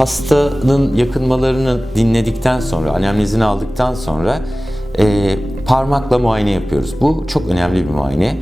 Hastanın yakınmalarını dinledikten sonra, anemnezini aldıktan sonra e, parmakla muayene yapıyoruz. Bu çok önemli bir muayene.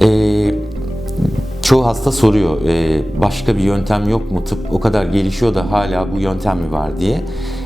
E, çoğu hasta soruyor, e, başka bir yöntem yok mu? Tıp o kadar gelişiyor da hala bu yöntem mi var diye.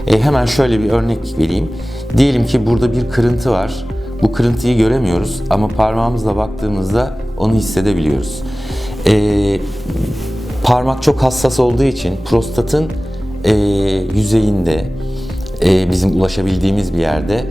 E, hemen şöyle bir örnek vereyim. Diyelim ki burada bir kırıntı var. Bu kırıntıyı göremiyoruz ama parmağımızla baktığımızda onu hissedebiliyoruz. E, parmak çok hassas olduğu için prostatın e, yüzeyinde e, bizim ulaşabildiğimiz bir yerde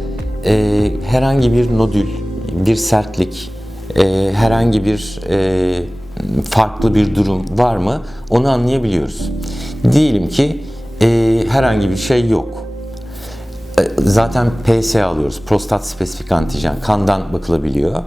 e, herhangi bir nodül, bir sertlik, e, herhangi bir e, farklı bir durum var mı onu anlayabiliyoruz. Diyelim ki e, herhangi bir şey yok. E, Zaten PSA alıyoruz. Prostat spesifik antijen. Kandan bakılabiliyor.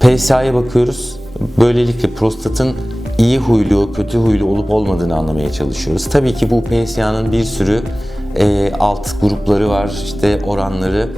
PSA'ya bakıyoruz. Böylelikle prostatın iyi huylu, kötü huylu olup olmadığını anlamaya çalışıyoruz. Tabii ki bu PSA'nın bir sürü e, alt grupları var, işte oranları.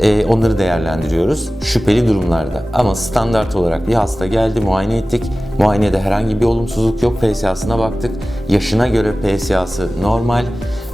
E, onları değerlendiriyoruz şüpheli durumlarda. Ama standart olarak bir hasta geldi, muayene ettik. Muayenede herhangi bir olumsuzluk yok. PSA'sına baktık. Yaşına göre PSA'sı normal.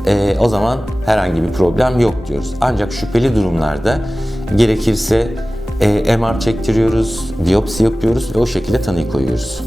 E, o zaman herhangi bir problem yok diyoruz. Ancak şüpheli durumlarda gerekirse e, MR çektiriyoruz, biyopsi yapıyoruz ve o şekilde tanıyı koyuyoruz.